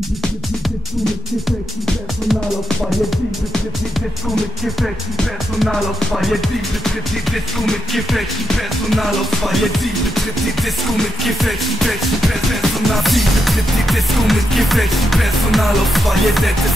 Disco mit gefakten Personalausfall. Ja, die betrifft die Disco mit gefakten Personalausfall. Ja, die betrifft die Disco mit gefakten Personalausfall. Ja, die betrifft die Disco mit gefakten Personal. Die betrifft die Disco mit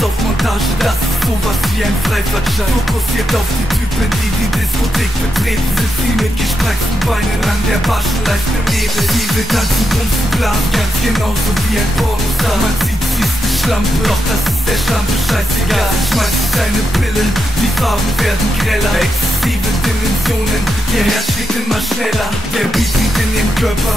auf Montage, das ist sowas wie ein Freifahrtschein. Fokussiert auf die Typen, die die Diskothek betreten, sind sie mit gespreizten Beinen an der Baschen leicht im Nebel. Die will tanzen, bumsen, blasen, ganz genauso wie ein Pornostar. Man sieht, sie ist eine Schlampe, doch das ist der Schlampe scheißegal. Schmeiß deine Pillen, die Farben werden greller. Exzessive Dimensionen, ihr Herz schlägt immer schneller. Der Beat liegt in ihrem Körper,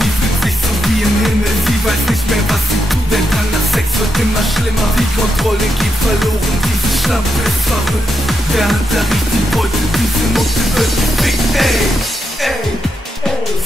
sie fühlt sich so wie im Himmel. Sie weiß nicht mehr, was sie tut, denn dann nach Sex wird immer schlimmer. Die Kontrolle geht verloren, diese Schlampe ist verrückt. Wer hat da richtig Beute, diese Mutter wird gefickt, ey, ey.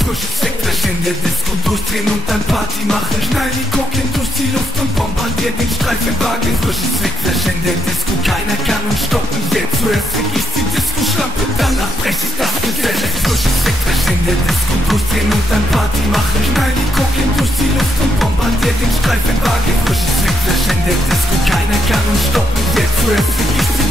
Frisches Sektflash in der Disco durchdrehen und dann Party machen. Knall die Koken durch die Luft und bombardiert den Streifenwagen. Frisches Sektflash in der Disco, keiner kann uns stoppen. Jetzt zuerst krieg ich die Disco-Schlampe, danach brech ich das Gesetz Frisches Sektflash in der Disco durchdrehen und dann Party machen. Knall die Koken durch die Luft und bombardiert den Streifenwagen. Frisches Sektflash in der Disco, keiner kann uns stoppen. Jetzt zuerst krieg ich die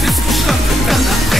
Disco-Schlampe, danach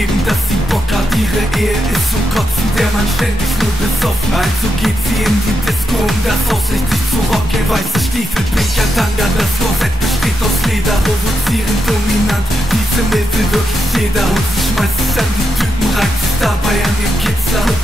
geben, dass sie Bock hat, ihre Ehe ist zum Kotzen, der man ständig nur besoffen. Also geht sie in die Disco, um das Haus zu rocken. Weiße Stiefel, pinker Tanga, das Korsett besteht aus Leder. Provozierend dominant, diese Mittel wirklich jeder. Und sie schmeißt sich an die Typen,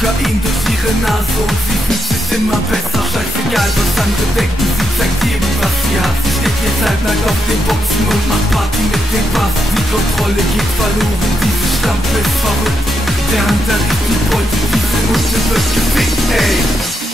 Kitzler. Kokain durch ihre Nase und sie fühlt sich immer besser. Scheißegal, was andere denken, sie zeigt jedem, was sie hat. Sie steht jetzt halbnackt auf den Boxen und macht Party mit dem Bass. Die Kontrolle geht verloren, diese Stampe ist verrückt Der Unterricht die Beute, diese Mutter wird gefickt Ey,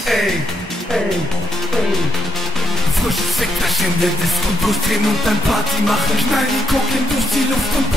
ey, ey, ey Frisches Fickflash in der Disco durchdrehen und dann Party machen Knall die Koken durch die Luft und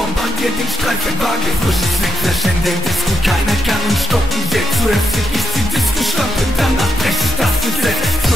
bombardiert den Streifenwagen Frisches Fickflash in der Disco, keiner kann uns stoppen. Jetzt zuerst fick ich die Disco-Schlampe, danach brech ich das Gesetz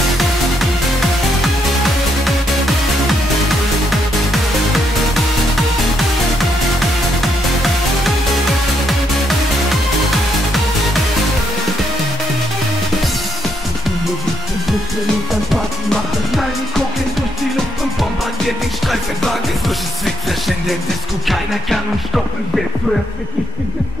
bombardiert den Streifenwagen. Frisches Fickflash in der Disco, keiner kann uns stoppen. Wer zuerst wirklich die Disco